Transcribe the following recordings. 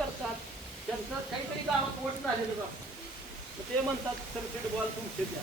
करतात. त्यांचं काहीतरी गावात वोट झालेलं असतं तर ते म्हणतात सर्किट बॉल तुमचे द्या.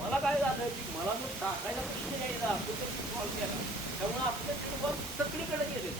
मला काय झालं की मला जर टाकायला प्रश्न यायला तो बॉल केला त्यामुळे आपले बॉल सगळीकडे गेले.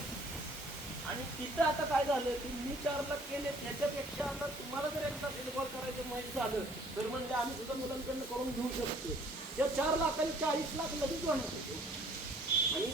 आणि तिथं आता काय झालं की मी चार लाख केले त्याच्यापेक्षा आता तुम्हाला जर एकदा बॉल करायचं माहीत झालं तर म्हणजे आम्ही सुद्धा मुलांकडनं करून घेऊ शकतो. त्या चार लाखांनी चाळीस लाख लगेच होणार.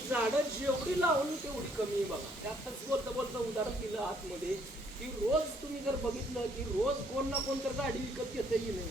झाडं जेवढी लावली तेवढी कमी आहे बघा. ते आत्ताच बोलता बोलता उदाहरण दिलं आतमध्ये की रोज तुम्ही जर बघितलं की रोज कोण ना कोण तर गाडी विकत घेता येईल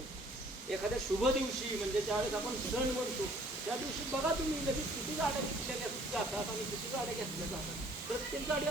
एखाद्या शुभ दिवशी म्हणजे ज्यावेळेस आपण सण म्हणतो त्या दिवशी बघा तुम्ही लगेच किती गाड्या घेतल्या घेत- जातात आणि किती गाड्या घेतल्या जातात. प्रत्येक गाडी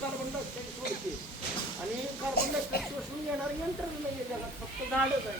कार्बन डायऑक्साईड सोडते. आणि कार्बन डायऑक्साईड शोषून घेणारं यंत्रच नाही आहे जगात फक्त झाडच आहे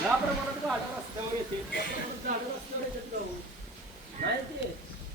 ज्या प्रमाणात गाड्या रस्त्यावर येते. झाडं रस्त्यावर येतात का हो? नाही ते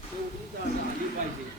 तेवढी झाडं आली पाहिजे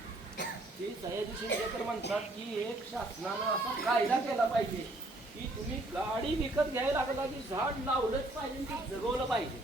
ती सयाजी शिंदे तर म्हणतात की एक शासनानं असा कायदा केला पाहिजे की तुम्ही गाडी विकत घ्यायला लागला की झाड लावलंच पाहिजे ते जगवलं पाहिजे.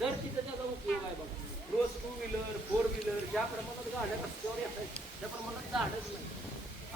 तर तिथं त्याचा उपयोग आहे बघा. रोज टू व्हीलर फोर व्हीलर ज्या प्रमाणात गाड्या रस्त्यावर येतात त्या प्रमाणात झाडच नाही.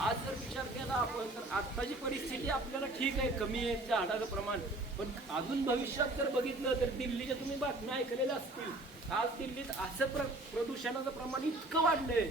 आज जर विचार केला आपण तर आत्ताची परिस्थिती आपल्याला ठीक आहे कमी आहे झाडाचं प्रमाण. पण अजून भविष्यात जर बघितलं तर दिल्लीच्या तुम्ही बातम्या ऐकलेल्या असतील. आज दिल्लीत असं प्र प्रदूषणाचं प्रमाण इतकं वाढलंय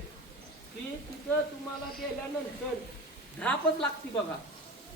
की तिथं तुम्हाला गेल्यानंतर धापच लागते बघा.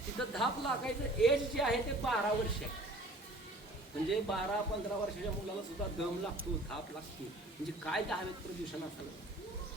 तिथं धाप लागायचं एज जे आहे ते बारा वर्ष आहे. म्हणजे बारा पंधरा वर्षाच्या मुलाला सुद्धा दम लागतो धाप लागतो. म्हणजे काय त्या हवेत प्रदूषण असलं?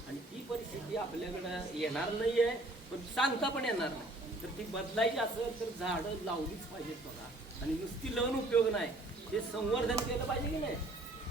आणि ती परिस्थिती आपल्याकडं येणार नाही आहे पण सांगता पण येणार नाही. तर ती बदलायची असेल तर झाडं लावलीच पाहिजेत बघा. आणि नुसती लावून उपयोग नाही. ते संवर्धन केलं पाहिजे की नाही?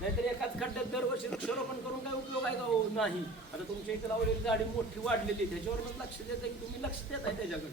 नाहीतर एकाच खड्ड्यात दरवर्षी वृक्षारोपण करून काय उपयोग आहे का हो? नाही. आता तुमच्या इथे लावलेली झाडी मोठी वाढलेली आहे, त्याच्यावरच लक्ष देत आहे की तुम्ही लक्ष देत आहे त्याच्याकडे.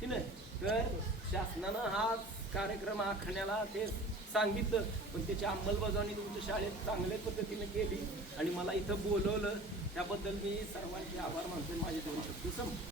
की नाही? तर शासनानं हा कार्यक्रम आखण्याला ते सांगितलं. पण त्याची अंमलबजावणी तुमच्या शाळेत चांगल्या पद्धतीने केली. आणि मला इथं बोलवलं. त्याबद्दल मी सर्वांचे आभार मानतो माझे दोन शब्द सम